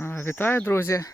Е, Вітаю, друзі!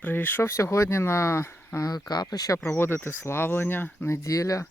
Прийшов сьогодні на е, капище проводити славлення, неділя.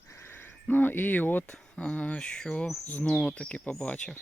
Ну і от е, що знову таки побачив.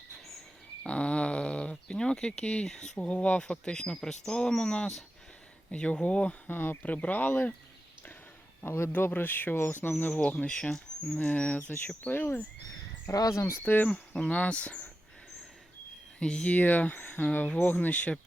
Пеньок, який слугував фактично престолом у нас, його прибрали. Але добре, що основне вогнище не зачепили. Разом з тим у нас є вогнище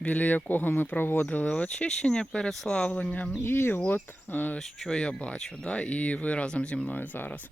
біля якого ми проводили очищення перед славленням. І от е, що я бачу, да? і ви разом зі мною зараз.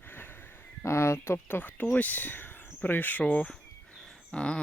Тобто хтось прийшов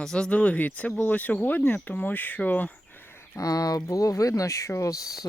заздалегідь. Це було сьогодні, тому що було видно, що з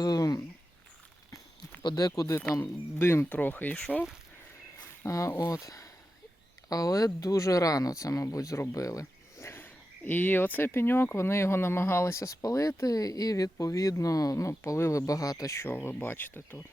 подекуди там дим трохи йшов. От. Але дуже рано це, мабуть, зробили. І оцей пеньок, вони його намагалися спалити, і відповідно ну, палили багато що, ви бачите тут.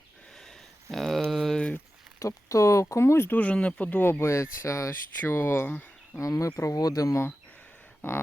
Е, тобто комусь дуже не подобається, що е, ми проводимо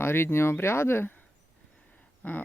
рідні обряди.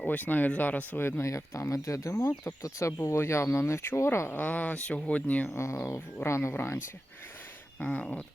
Ось навіть зараз видно, як там іде димок. Тобто це було явно не вчора, а сьогодні рано вранці. От.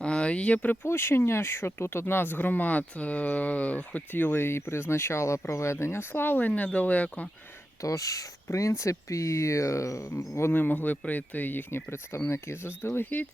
Е, Є припущення, що тут одна з громад е, хотіли і призначала проведення славлень недалеко. Тож, в принципі, е, вони могли прийти їхні представники заздалегідь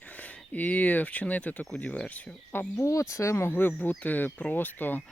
і вчинити таку диверсію. Або це могли бути просто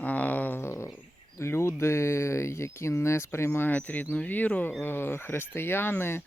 а, люди, які не сприймають рідну віру, християни.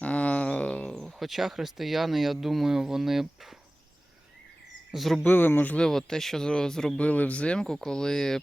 А, Хоча християни, я думаю, вони б зробили, можливо, те, що зробили взимку, коли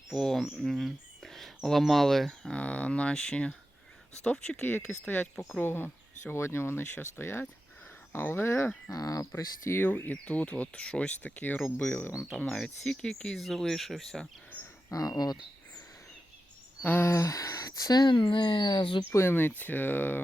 поламали наші стовпчики, які стоять по кругу. Сьогодні вони ще стоять. Але а, пристіл і тут от щось таке робили. Вон там навіть сік якийсь залишився. От. Це не зупинить е,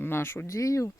нашу дію.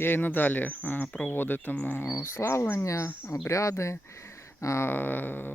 Я і надалі проводитиму славлення, обряди,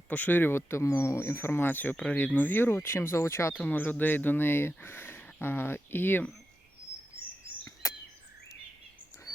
поширюватиму інформацію про рідну віру, чим залучатиму людей до неї. І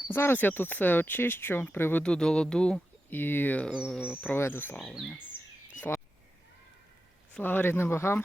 зараз я тут все очищу, приведу до ладу і е, проведу славлення. Слава, Слава рідним богам!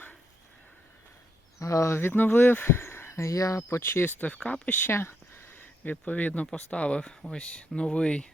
Відновив, я почистив капище. Відповідно, поставив ось новий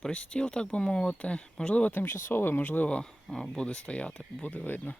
пристіл, так би мовити. Можливо, тимчасовий, можливо, буде стояти, буде видно.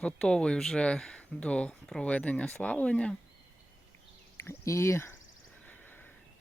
Готовий вже до проведення славлення. І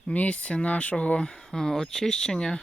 місце нашого очищення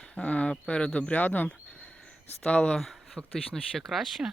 перед обрядом стало фактично ще краще,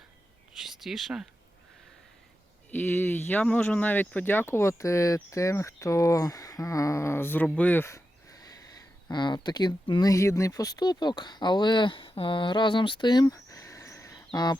чистіше. І я можу навіть подякувати тим, хто зробив такий негідний поступок, але разом з тим,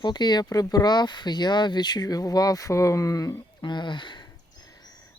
поки я прибрав, я відчував ем, е,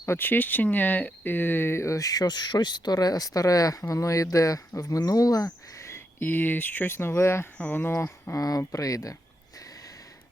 очищення, е, що щось старе, старе воно йде в минуле, і щось нове воно прийде.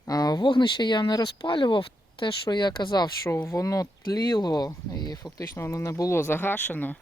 Вогнище я не розпалював. Те, що я казав, що воно тліло і фактично воно не було загашено.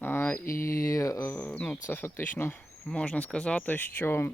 А, і е, ну, це фактично можна сказати, що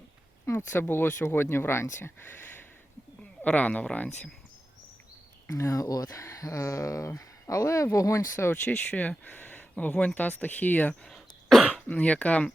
ну, це було сьогодні вранці. Рано вранці. Е, От. Е, Але вогонь все очищує. Вогонь та стихія, яка,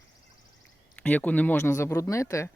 яку не можна забруднити.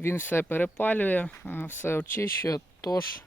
Він все перепалює, все очищує. Тож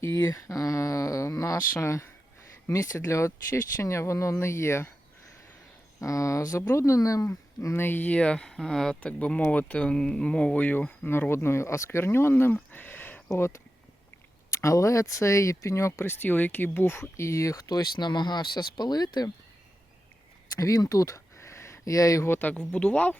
і е, наше місце для очищення воно не є е, забрудненим, не є, е, так би мовити, мовою народною оскверненним. От. Але цей пеньок пристіл, який був і хтось намагався спалити, він тут, я його так вбудував.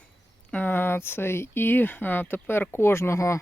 е, Цей, і е, тепер кожного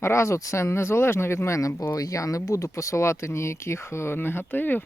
разу це незалежно від мене, бо я не буду посилати ніяких е, негативів,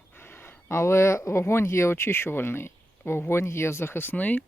але вогонь є очищувальний, вогонь є захисний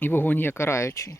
і вогонь є караючий.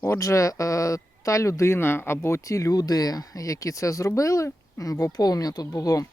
Отже, е, та людина або ті люди, які це зробили, бо полум'я тут було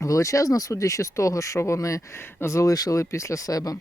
величезне, судячи з того, що вони залишили після себе.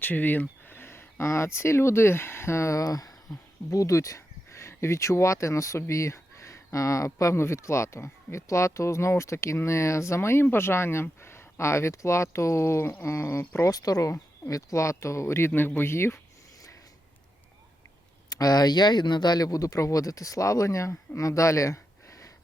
Чи він. А ці люди е, будуть відчувати на собі е, певну відплату. Відплату, знову ж таки, не за моїм бажанням, а відплату е, простору, відплату рідних богів. Е, Я і надалі буду проводити славлення, надалі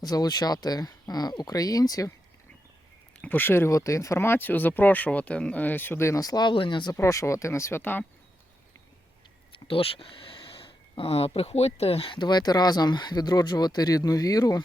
залучати українців, поширювати інформацію, запрошувати сюди на славлення, запрошувати на свята. Тож, приходьте, давайте разом відроджувати рідну віру,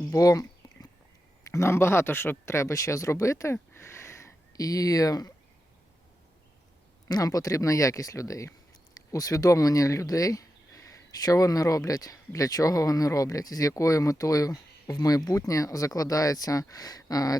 бо нам багато що треба ще зробити, і нам потрібна якість людей, усвідомлення людей, що вони роблять, для чого вони роблять, з якою метою в майбутнє закладаються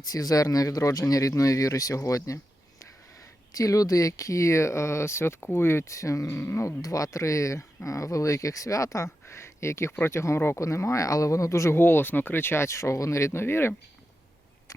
ці зерна відродження рідної віри сьогодні. Ті люди, які е, святкують ем, ну, 2-3 е, великих свята, яких протягом року немає, але вони дуже голосно кричать, що вони рідновіри,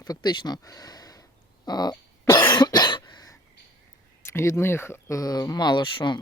фактично е, від них мало що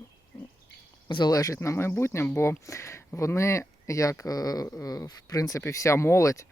залежить на майбутнє, бо вони, як в принципі вся молодь,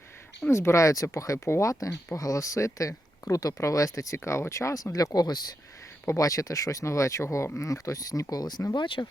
вони збираються похайпувати, поголосити, круто провести цікаво час. Для когось побачити щось нове, чого хтось ніколи не бачив.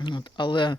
От, але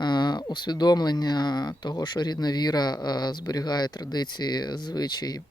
е, усвідомлення того, що рідна віра е, зберігає традиції, звичаї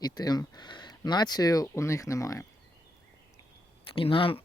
і тим націю, у них немає. І нам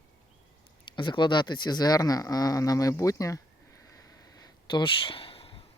закладати ці зерна а, на майбутнє. Тож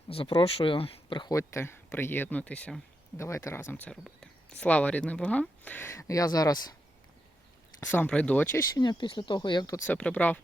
запрошую, приходьте, приєднуйтеся. Давайте разом це робити. Слава рідним богам! Я зараз сам пройду очищення після того, як тут все прибрав,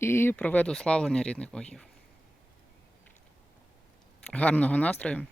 і проведу славлення рідних богів. Гарного настрою!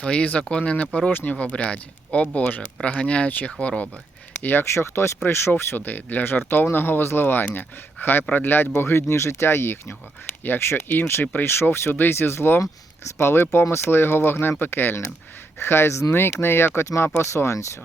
Твої закони непорушні в обряді, о Боже, проганяючи хвороби. І якщо хтось прийшов сюди для жартовного возливання, хай продлять боги дні життя їхнього. Якщо інший прийшов сюди зі злом, спали помисли його вогнем пекельним. Хай зникне, як отьма по сонцю.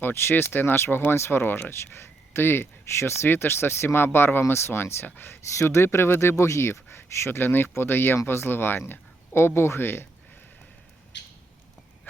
Очисти наш вогонь сворожич. Ти, що світишся всіма барвами сонця, сюди приведи богів, що для них подаєм возливання. О боги!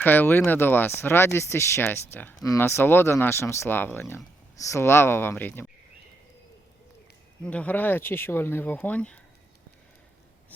Хай лине до вас радість і щастя, насолода нашим славленням. Слава вам, рідні! Дограє очищувальний вогонь.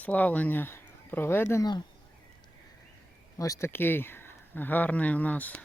Славлення проведено. Ось такий гарний у нас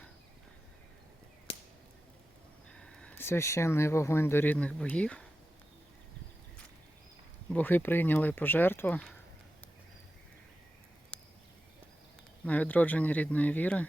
священний вогонь до рідних богів. Боги прийняли пожертву на відродження рідної віри,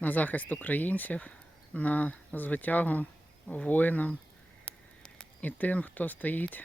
на захист українців, на звитягу воїнам і тим, хто стоїть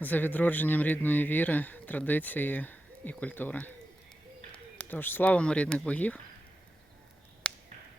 за відродженням рідної віри, традиції і культури. Тож славимо рідних богів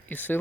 і сили.